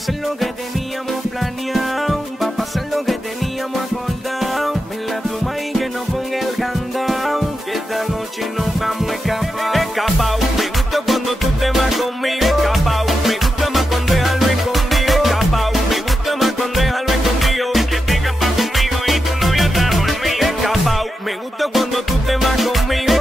hacer lo que teníamos planeado, pa' pasar lo que teníamos acordado. Ven la toma y que nos ponga el candado, que esta noche nos vamos a escapar. Escapado, me gusta cuando tú te vas conmigo. Escapado, me gusta más cuando es algo escondido. Escapado, me gusta más cuando es algo escondido. Que te escapas conmigo y tu novia está dormida. Escapado, me gusta cuando tú te vas conmigo.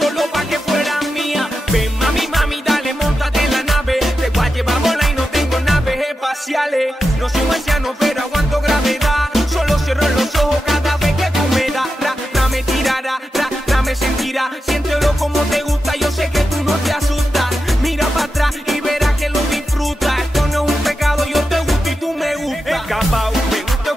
Solo para que fueran mías. Ven, mami, mami, dale, montate en la nave. Te voy a llevar y no tengo naves espaciales. No soy marciano, pero aguanto gravedad. Solo cierro los ojos cada vez que tú me das. Ra, ra, me tirará, ra, ra, me sentirá. Siéntelo como te gusta,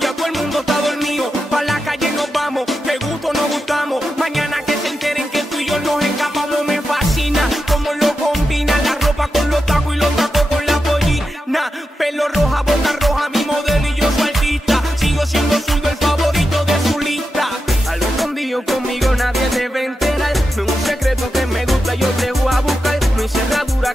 ya todo el mundo está dormido. Pa' la calle nos vamos, te gusto o no gustamos. Mañana que se enteren que tú y yo nos escapamos, me fascina. Cómo lo combina la ropa con los tacos y los tacos con la pollina. Pelo roja, boca roja, mi modelo y yo su artista. Sigo siendo zurdo, el favorito de su lista. Algo escondido conmigo nadie debe enterar. No es un secreto que me gusta, yo te voy a buscar. No hay cerradura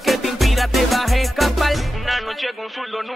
que te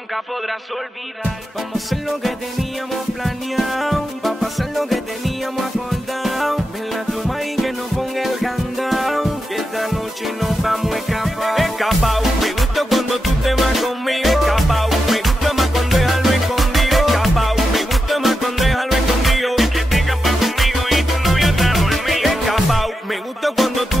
nunca podrás olvidar. Vamos a hacer lo que teníamos planeado, va a pasar lo que teníamos acordado. Ven la toma y que nos ponga el candado, que esta noche nos vamos a escapar. Escapado, me gusta cuando tú te vas conmigo. Escapado, me gusta más cuando dejarlo escondido. Escapado, me gusta más cuando dejarlo escondido. Es que te escapas conmigo y tu novia está dormida. Escapado, me gusta cuando tú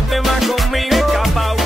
te vas conmigo. Escapado.